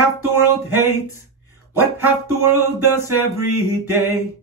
Half the world hates what half the world does every day.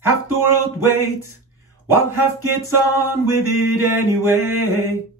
Half the world waits while half gets on with it anyway.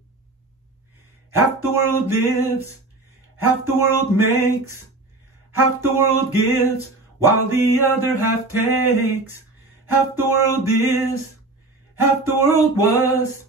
Half the world lives, half the world makes, half the world gives while the other half takes. Half the world is, half the world was,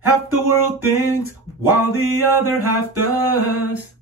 half the world thinks while the other half does.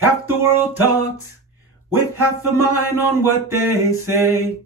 Half the world talks with half a mind on what they say.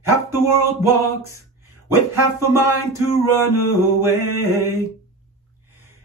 Half the world walks with half a mind to run away.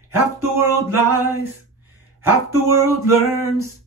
Half the world lies, half the world learns,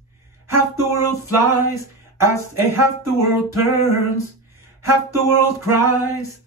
half the world flies as a half the world turns. Half the world cries,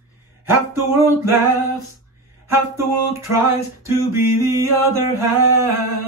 half the world laughs, half the world tries to be the other half.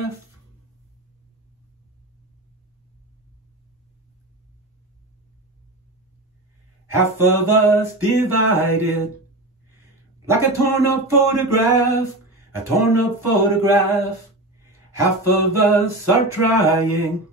Half of us divided, like a torn up photograph, a torn up photograph. Half of us are trying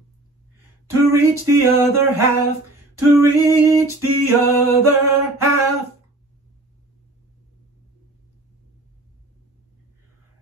to reach the other half, to reach the other half.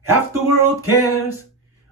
Half the world cares,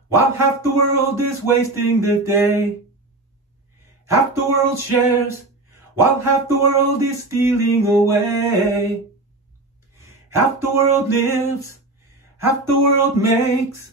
while half the world is wasting the day. Half the world shares, while half the world is stealing away. Half the world lives, half the world makes,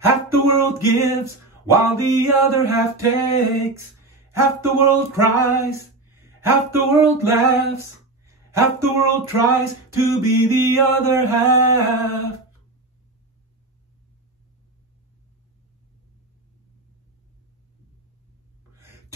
half the world gives, while the other half takes. Half the world cries, half the world laughs, half the world tries to be the other half.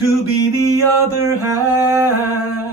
To be the other half.